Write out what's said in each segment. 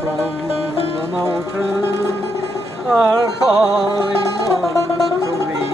from the mountain are calling unto me.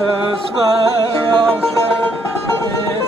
The smell of the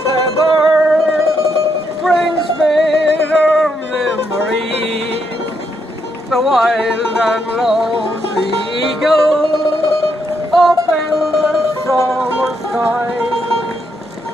heather brings bitter memories. The wild and lonely eagle up in the summer sky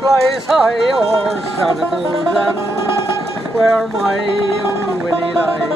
flies high o'er Shanagolden where my young Willie lies.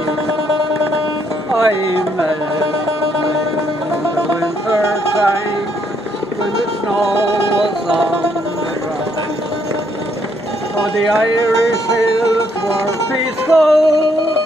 I met the winter time when the snow was on the ground. For the Irish hills were peaceful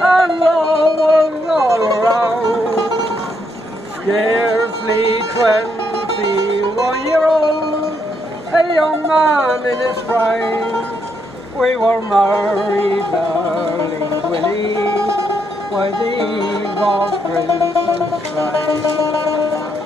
and love was all around. Scarcely twenty-one year old, a young man in his prime. We were married, darling Willie by oh, the eve of Christmas time.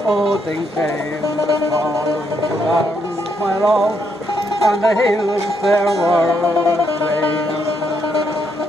Oh, things came falling around my love, and the hills there were aflame.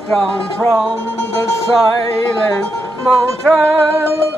Down from the silent mountain,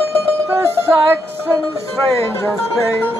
the Saxon strangers came.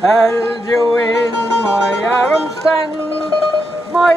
Held you in my arms then,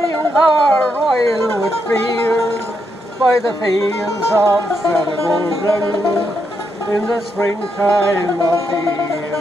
young heart wild with fear by the fields of Shanagolden in the springtime of the year.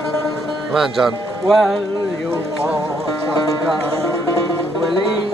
Come on, John. Well, you fought some darling Willie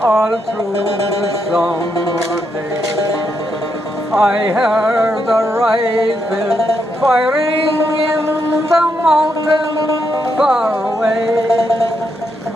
all through the summer day. I heard the rifle firing in the mountain far away.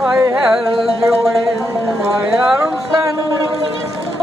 I held you in my arms then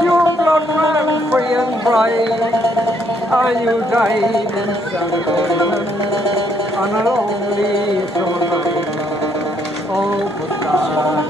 your blood ran free and bright, and you died in Shanagolden on a lonely summer. Oh, but that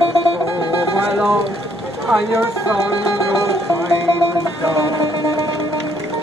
oh, my love, and your son grows fine and dark.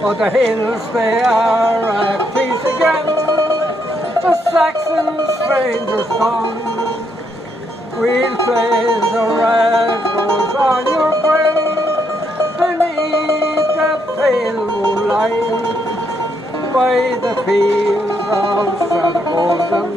Oh, the hills, they are at peace again, the Saxon strangers gone. We'll place a red rose on your grave beneath the pale moonlight by the fields of Shanagolden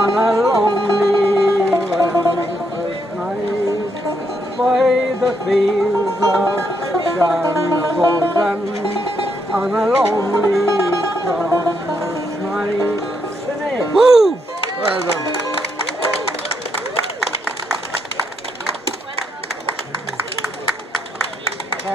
on a lonely winter's night by the fields of Shanagolden on a lonely summer's